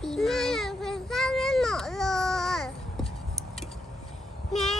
ปีใหม่เป็นข้าวไม่เหมาะเลยแม่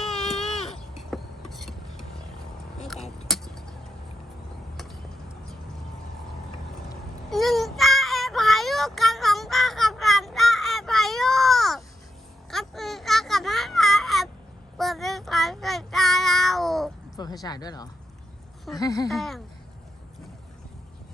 หนึ่งตาแอบพายุกับสองตากับสามตาแอบพายุกับสี่ตากับห้าตาแอบเปิดเป็นสายใส่ตาเราเปิดไฟฉายด้วยเหรอแป้ง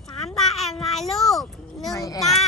สามตาแอบถ่ายรูปหนึ่งตา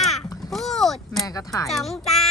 แม่ก็ถ่ายสองตา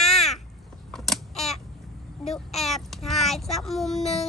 แอบดูแอบถ่ายสักมุมหนึ่ง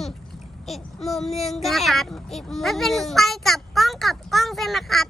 อีกมุมหนึ่งก็แอบอีกมุมมันเป็นไฟกับกล้องกับกล้องใช่ไหมครับ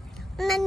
มัน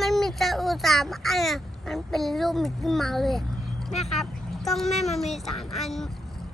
มันมีจะอุตสาห์อันอะมันเป็นรูปมิกกี้เมาส์เลยอะนะครับกล้องแม่มันมีสามอัน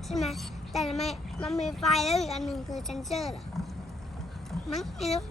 ใช่ไหมแต่ทำไมมันมีไฟแล้วอีกอันหนึ่งคือเซนเซอร์เหรอมั้งไม่รู้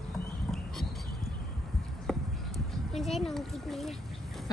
มันใช่น้องคิดไหมเนี่ย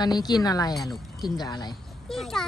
อันนี้กินอะไรอะลูกกินกับอะไร พี่จ๋า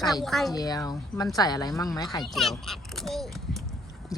ไข่ไข่เจียว มันใส่อะไรมั่งไหมไข่เจียว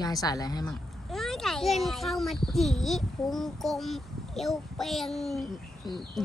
ยายใส่อะไรให้มั่งเพื่อนเข้ามาจีวงกลมเอวเปียง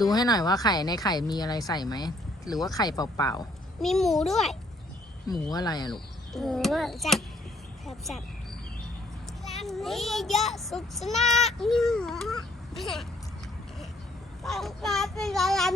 ดูให้หน่อยว่าไข่ในไข่มีอะไรใส่ไหม หรือว่าไข่เปล่ามีหมูด้วยๆหมูอะไรอะลูก หมูจับจับจับนี่เยอะสุดสนะ โ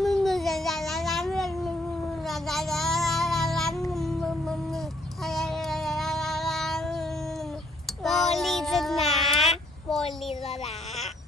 บลีสนาโบลีสนา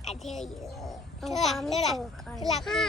อันเธอเยอะเธอเธอเธอเธอห้า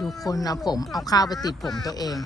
ดูคนเอาผมเอาข้าวไปติดผมตัวเอง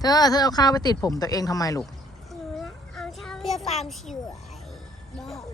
เธอเธอเอาข้าวไปติดผมตัวเองทำไมลูกเพื่อความสวย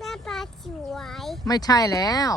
แม่ปลาสวย ไม่ใช่แล้ว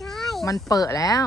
ใช่ มันเปิดแล้ว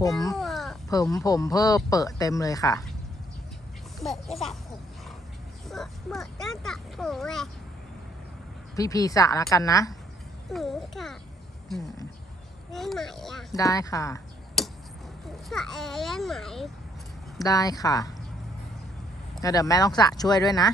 ผม ผมผมเพิ่มเปิดเต็มเลยค่ะ เบิกก็สับผมเบิกก็ตัดผมแหละพี่พีสะแล้วกันนะหนูค่ะอืมได้ไหมอะได้ค่ะ สระแอร์ได้ไหมได้ค่ะแล้วเดี๋ยวแม่ต้องสระช่วยด้วยนะ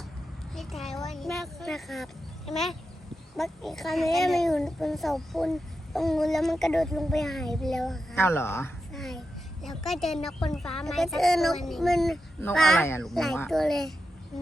ให้ทายว่าแม่แม่ครับใช่ไหมเมื่อกี้ครั้งนี้มันอยู่บนเสาปูนตรงนู้นแล้วมันกระโดดลงไปหายไปแล้วอะครัอ้าวเหรอใช่แล้ว ก็เจอนกบนฟ้ามาสักตัวหนึ่งมันนกอะไรอะลูกหนลากยอะตัวเลย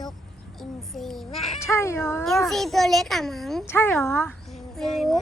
นกอินทรีมากใช่เหรอ อินทรีตัวเล็กอะมั้งใช่เหรอไม่รู้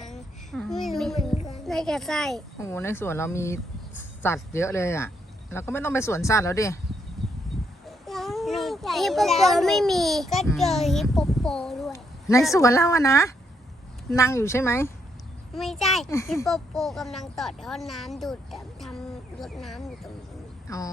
อืมไม่รู้เหมือนกันน่าจะใช่โอ้โหในสวนเรามีสัตว์เยอะเลยอะเราก็ไม่ต้องไปสวนสัตว์แล้วดิ ฮิปโปโปไม่มีก็เจอฮิปโปโปด้วยในสวนเราอะนะนั่งอยู่ใช่ไหม ไม่ใช่ฮิปโปโปกำลังต่อท่อน้ำดูดทำรดน้ำอยู่ตรงนี้อ๋อ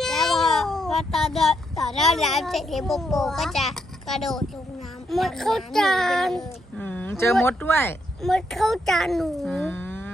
แล้วพอพอต่อต่อต่อท่อน้ำเสร็จฮิปโปโปก็จะกระโดดลงน้ำมดเข้าจานอืมเจอมดด้วยมดเข้าจานหนูอืม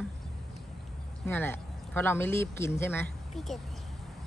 เนี่ยแหละ เพราะเราไม่รีบกินใช่ไหมพี่เจ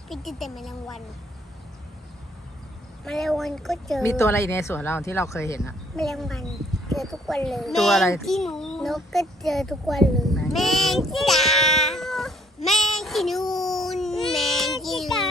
พี่เจเต็มแมลงวันแมลงวันก็เจอ มีตัวอะไรในสวนเราที่เราเคยเห็นอะแมลงวัน เจอทุกวันเลยตัวอะไร แมงขี้หนูนกก็เจอทุกวันเลยไหนแมงจีดาแมงจีนูนแมงจีนู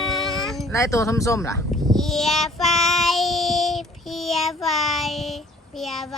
นไล่ตัวส้มๆล่ะเพียไฟ เพียไฟ เพียไฟ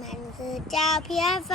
มันคือเจ้าเพียไฟ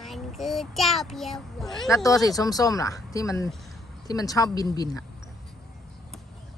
มันคือเจ้าเพียไฟแล้วตัวสีส้มๆล่ะ ที่มันที่มันชอบบินบินๆอะ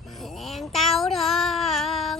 แมลงเต่าทอง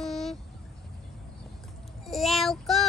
แล้วก็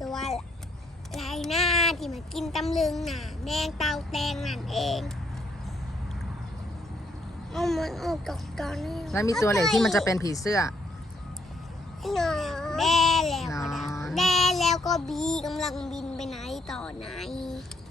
ตัวลายหน้าที่มา กินตำลึงน่ะแมงเต่าแตงนั่นเองเอามันออกจากจานนี่แล้วมีตัวเหล็กที่มันจะเป็นผีเสื้อหน่อยแด่แล้วก็นดาอนแด่แล้วก็บีกำลังบินไปไหนต่อไหน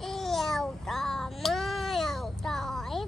เอี่ยวต่อมาเอี่ยวต่อ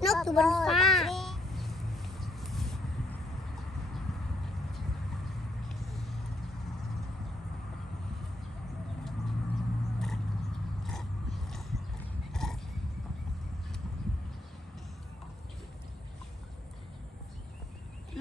นกอยู่บนฟ้า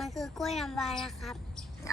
มันคือกล้วยน้ำว้านะครับ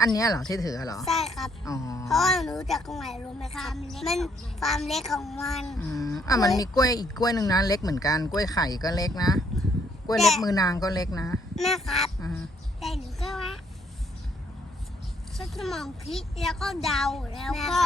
อันนี้เหรอที่ถือเหรอ ใช่ครับเพราะว่าหนูจากตรงไหนรู้ไหมครับ มันฟาร์มเล็กของมันอืมอะมันมีกล้วยอีกกล้วยหนึ่งนะเล็กเหมือนกันกล้วยไข่ก็เล็กนะ กล้วยเล็บมือนางก็เล็กนะแม่ครับแต่หนูก็ว่าฉันจะมองคิกแล้วก็เดาแล้วก็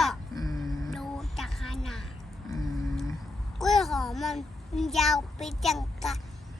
ดูจากขนาดกล้วยหอมมันยาวไปจังกะ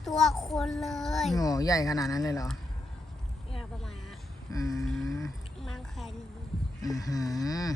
ตัวคนเลย โหใหญ่ขนาดนั้นเลยเหรอ อืมบางคันอือหือ